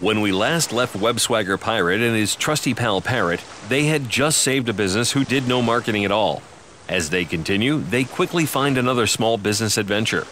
When we last left Web Swagger Pirate and his trusty pal Parrot, they had just saved a business who did no marketing at all. As they continue, they quickly find another small business adventure.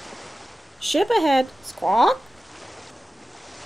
Ship ahead. Squawk.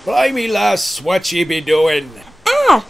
Blimey, lass, what ye be doing? Ah!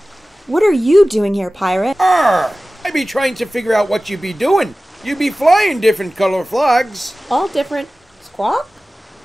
What are you doing here, pirate? Arr! I be trying to figure out what you be doing. You be flying different color flags. All different. Squawk.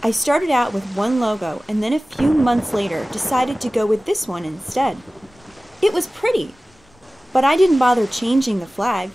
I started out with one logo and then a few months later decided to go with this one instead. It was pretty, but I didn't bother changing the flag.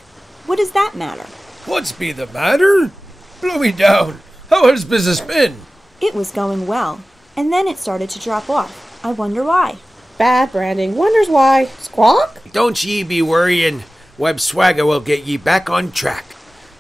What does that matter? What's be the matter? Blow me down. How has business been? It was going well, and then it started to drop off. I wonder why. Bad branding. Wonders why. Squawk. Don't ye be worrying. Web Swagger will get ye back on track.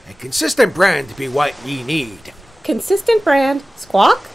A consistent brand be what ye need. Consistent brand. Squawk.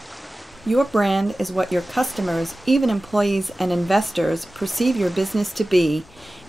Your brand is what your customers, even employees and investors, perceive your business to be.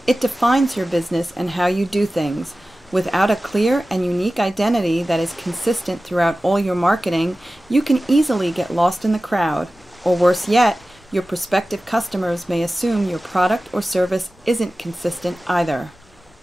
It defines your business and how you do things. Without a clear and unique identity that is consistent throughout all your marketing, you can easily get lost in the crowd. Or worse yet, your prospective customers may assume your product or service isn't consistent either.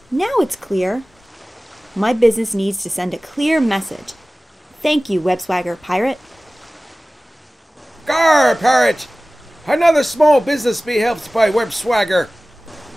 Now it's clear. My business needs to send a clear message. Thank you, WebSwagger Pirate. Gar, Parrot! Another small business be helped by Web Swagger.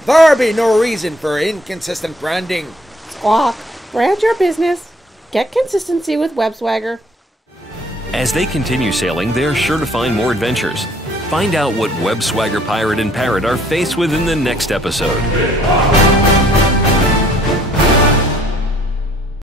There be no reason for inconsistent branding. Squawk. Brand your business. Get consistency with WebSwagger. As they continue sailing, they're sure to find more adventures. Find out what Web Swagger Pirate and Parrot are faced with in the next episode.